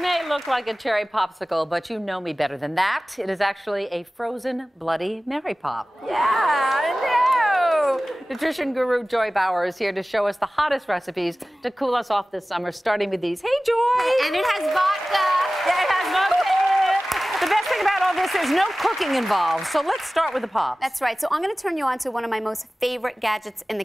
may look like a cherry popsicle, but you know me better than that. It is actually a frozen Bloody Mary Pop. Yeah, I know. Nutrition guru Joy Bauer is here to show us the hottest recipes to cool us off this summer, starting with these. Hey, Joy. And it has vodka. Yeah, it has vodka. The best thing about all this is no cooking involved. So let's start with the pops. That's right. So I'm going to turn you on to one of my most favorite gadgets in the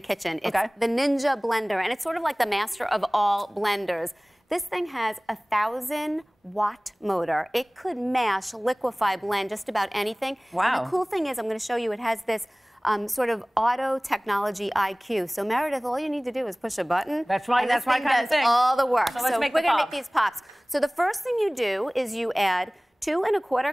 kitchen. It's Okay. the Ninja blender, and it's sort of like the master of all blenders. This thing has a thousand watt motor. It could mash, liquefy, blend just about anything. And Wow. the cool thing is, I'm going to show you, it has this um, sort of auto technology IQ. So Meredith, all you need to do is push a button. That's right, and that's my kind of thing. all the work. So let's make we're gonna make these pops. So the first thing you do is you add two and a quarter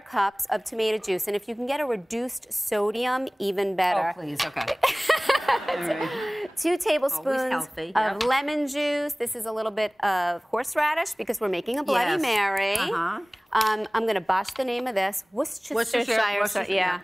cups of tomato juice, and if you can get a reduced sodium, even better. Oh, please, okay. Two tablespoons healthy, of yep. lemon juice. This is a little bit of horseradish because we're making a Bloody Yes. Mary. Uh-huh. Um, I'm going to botch the name of this. Worcestershire. Worcestershire, Worcestershire, yeah.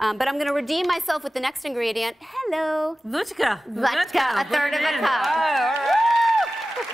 Um, but I'm going to redeem myself with the next ingredient. Hello. Vodka. Vodka, a third of a cup.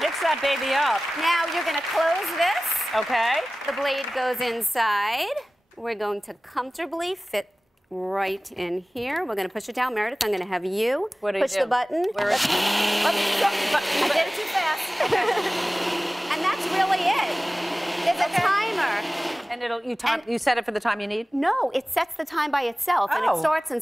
Mix that baby up. Now you're going to close this. Okay. The blade goes inside. We're going to comfortably fit right in here. We're going to push it down. Meredith, I'm going to have you What do you push do? the button. Where is let's. I did it too fast. and that's really it. There's a timer. And it'll you time And- you set it for the time you need. No, it sets the time by itself and Oh. it starts and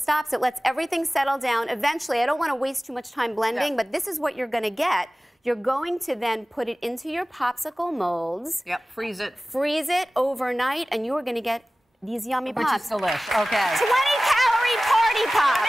stops. It lets everything settle down. Eventually, I don't want to waste too much time blending, Yeah. but this is what you're going to get. You're going to then put it into your popsicle molds, Yep. Freeze it. freeze it overnight, and you are going to get these yummy Which pops. is delish. Okay. 20 calorie party pop.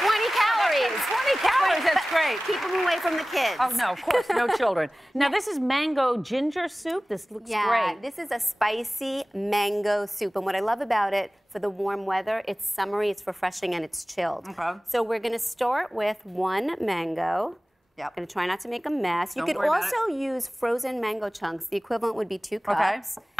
20 calories. 20 calories. That's great. Keep them away from the kids. Oh no, of course, no children. Now this is mango ginger soup. This looks Yeah, great. this is a spicy mango soup. And what I love about it for the warm weather, it's summery, it's refreshing, and it's chilled. Okay. So we're gonna start with one mango. Yep. Gonna try not to make a mess. You Don't could worry about also use frozen mango chunks. The equivalent would be two cups. Okay.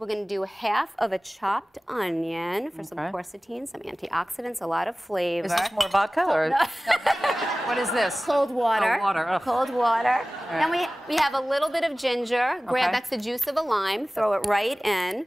Cups. We're gonna do half of a chopped onion for some Okay. quercetin, some antioxidants, a lot of flavor. Is this more vodka or what is this? Cold water. Oh, water, ugh. Cold water. Then we, we have a little bit of ginger. Grab, Okay. that's the juice of a lime. Throw it right in.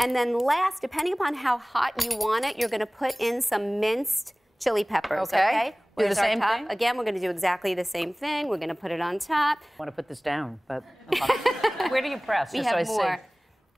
And then last, depending upon how hot you want it, you're going to put in some minced chili peppers. Okay. Okay. Do the same top? thing? Again, we're going to do exactly the same thing. We're going to put it on top. I want to put this down, but where do you press? We just so have I more. see.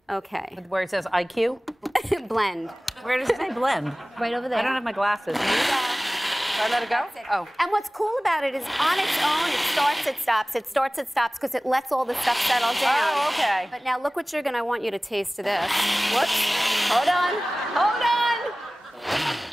Okay. Where it says IQ? Blend. Where does it say blend? Right over there. I don't have my glasses. I let it go? It. Oh. And what's cool about it is on its own, it starts, it stops, it starts, it stops, because it lets all the stuff settle down. Oh, okay. But now look what you're gonna, I want you to taste of this. What? Hold on. Hold on.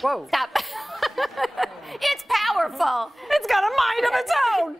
Whoa. Stop. it's powerful. It's got a mind of its own.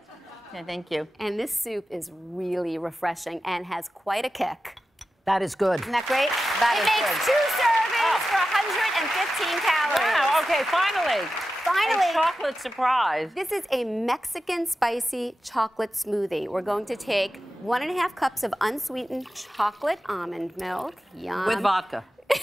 Yeah, thank you. And this soup is really refreshing and has quite a kick. That is good. Isn't that great? That it is makes good. two servings Oh. for 115 calories. Wow, okay, finally. Finally. A chocolate surprise. This is a Mexican spicy chocolate smoothie. We're going to take one and a half cups of unsweetened chocolate almond milk. Yum. With vodka.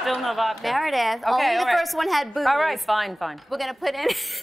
Still no vodka. Meredith, Okay, only the all right. first one had booze. All right, fine, fine. We're gonna put in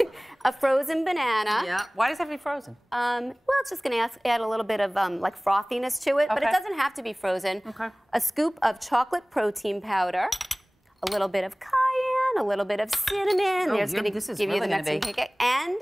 a frozen banana. Yeah. Why does it have to be frozen? Um, well, it's just gonna add a little bit of um, like frothiness to it, but it doesn't have to be frozen. Okay. A scoop of chocolate protein powder, a little bit of cayenne, a little bit of cinnamon. Oh, There's gonna this is give you the Mexican cake, and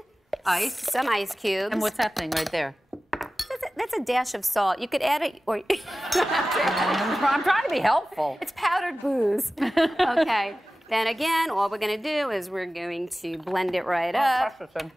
Ice. some ice cubes. And what's that thing right there? That's a, that's a dash of salt. You could add it, or I'm trying to be helpful. it's powdered booze. okay. Then again, all we're gonna do is we're going to blend it right up. Press this in.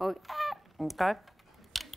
Oh, uh, Okay.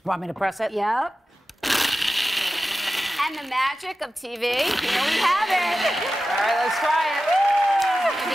Want me to press it? Yep. And the magic of TV. Here we have it. All right, let's try it.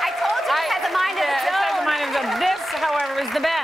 I told you it has a mind of Yeah, its it has a own. mind of its own. This,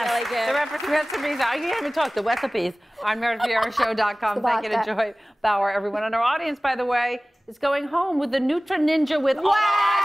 however, is the best. Really good. The recipes, I can't even talk, the recipes on MeredithVieiraShow.com. Thank you to. Joy Bauer. Everyone in our audience, by the way, is going home with the Nutri Ninja with Wow!